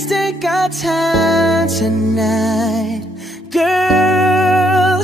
Let's take our time tonight. Girl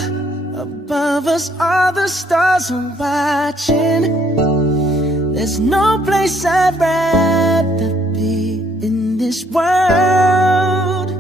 Above us all the stars are watching. There's no place I'd rather be in this world.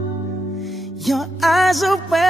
Your eyes are where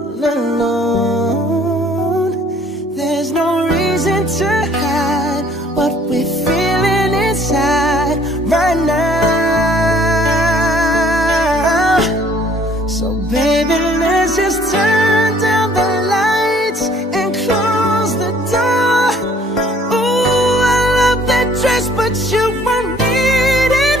Ooh, I love that dress, but you won't need it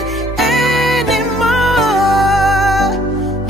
anymore.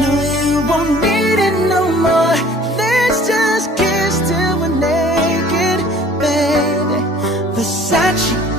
No, you won't need it no more. Just kiss till we're naked, baby. Versace.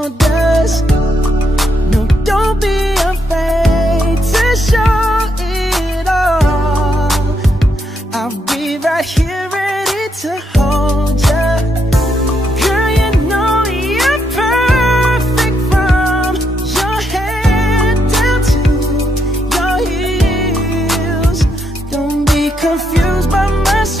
confused by myself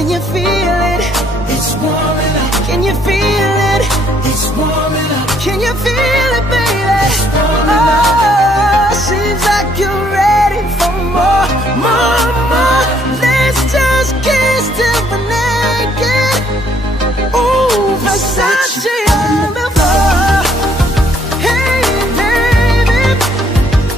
Can you feel?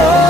Oh.